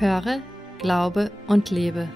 Höre, glaube und lebe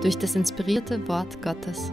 durch das inspirierte Wort Gottes.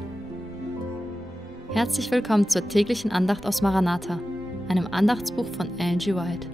Herzlich willkommen zur täglichen Andacht aus Maranatha, einem Andachtsbuch von G. White.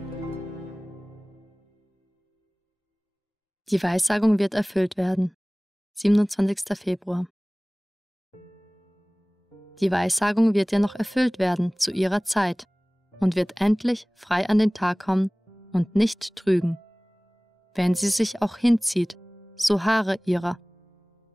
Die Weissagung wird erfüllt werden. 27. Februar. Die Weissagung wird ja noch erfüllt werden zu ihrer Zeit und wird endlich frei an den Tag kommen und nicht trügen wenn sie sich auch hinzieht, so Haare ihrer.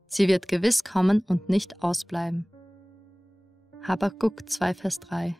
Sie wird gewiss kommen und nicht ausbleiben. Habakuk 2, Vers 3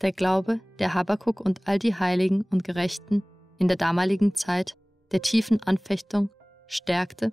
Der Glaube, der Habakuk und all die Heiligen und Gerechten in der damaligen Zeit der tiefen Anfechtung stärkte,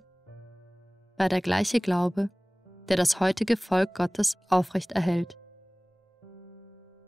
war der gleiche Glaube, der das heutige Volk Gottes aufrecht erhält.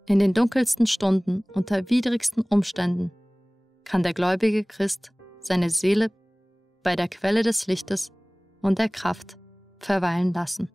In den dunkelsten Stunden, unter widrigsten Umständen, kann der gläubige Christ seine Seele bei der Quelle des Lichtes und der Kraft verweilen lassen.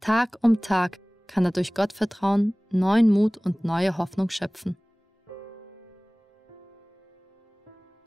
Tag um Tag kann er durch Gottvertrauen neuen Mut und neue Hoffnung schöpfen.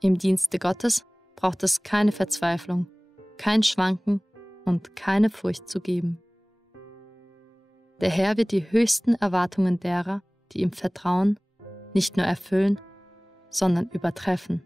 Im Dienste Gottes braucht es keine Verzweiflung, kein Schwanken und keine Furcht zu geben. Der Herr wird die höchsten Erwartungen derer, die ihm vertrauen, nicht nur erfüllen, sondern übertreffen.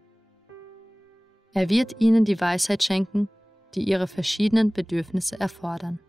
Er wird ihnen die Weisheit schenken, die ihre verschiedenen Bedürfnisse erfordern.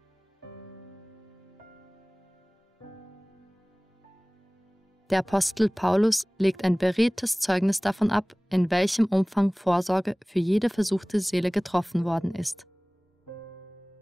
Der Apostel Paulus legt ein beredtes Zeugnis davon ab, in welchem Umfang Vorsorge für jede versuchte Seele getroffen worden ist.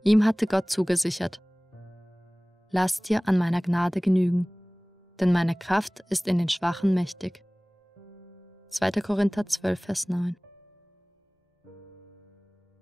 Ihm hatte Gott zugesichert, Lass dir an meiner Gnade genügen, denn meine Kraft ist in den Schwachen mächtig. 2. Korinther 12, Vers 9.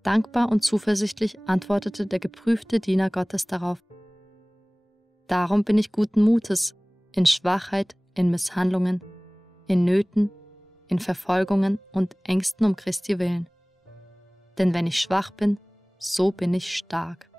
Dankbar und zuversichtlich antwortete der geprüfte Diener Gottes darauf. Darum bin ich guten Mutes, in Schwachheit, in Misshandlungen, in Nöten, in Verfolgungen und Ängsten um Christi willen. Denn wenn ich schwach bin, so bin ich stark.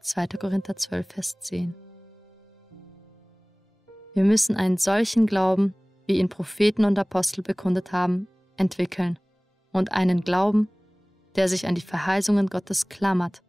2. Korinther 12, Vers 10. Wir müssen einen solchen Glauben wie ihn Propheten und Apostel bekundet haben, entwickeln und einen Glauben, der sich an die Verheißungen Gottes klammert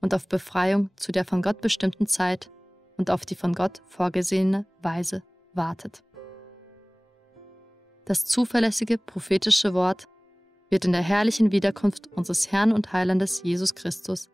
und auf Befreiung zu der von Gott bestimmten Zeit und auf die von Gott vorgesehene Weise wartet. Das zuverlässige prophetische Wort wird in der herrlichen Wiederkunft unseres Herrn und Heilandes Jesus Christus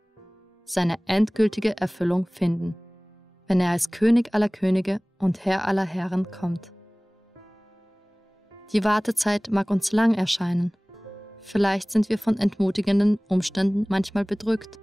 seine endgültige Erfüllung finden, wenn er als König aller Könige und Herr aller Herren kommt. Die Wartezeit mag uns lang erscheinen. Vielleicht sind wir von entmutigenden Umständen manchmal bedrückt.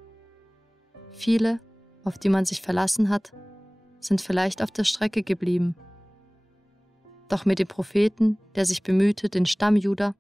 Viele, auf die man sich verlassen hat, sind vielleicht auf der Strecke geblieben. Doch mit dem Propheten, der sich bemühte, den Stamm Juda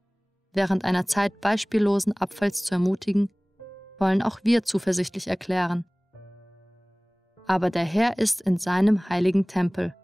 während einer Zeit beispiellosen Abfalls zu ermutigen, wollen auch wir zuversichtlich erklären. Aber der Herr ist in seinem heiligen Tempel.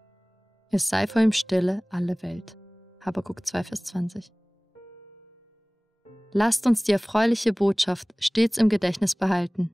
Es sei vor ihm stille alle Welt. Habakuk 2, Vers 20. Lasst uns die erfreuliche Botschaft stets im Gedächtnis behalten.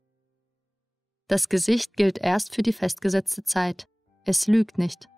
Das Gesicht gilt erst für die festgesetzte Zeit. Es lügt nicht.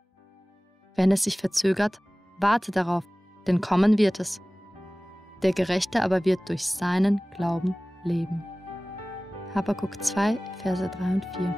Wenn es sich verzögert, warte darauf, denn kommen wird es. Der Gerechte aber wird durch seinen Glauben leben. Habakuk 2, Verse 3 und 4.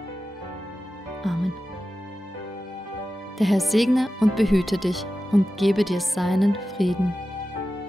Amen. Der Herr segne und behüte dich und gebe dir seinen Frieden.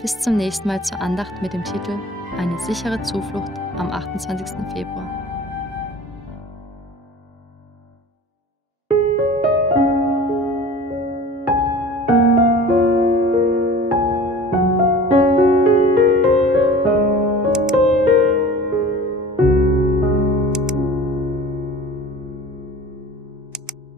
Bis zum nächsten Mal zur Andacht mit dem Titel Eine sichere Zuflucht am 28. Februar.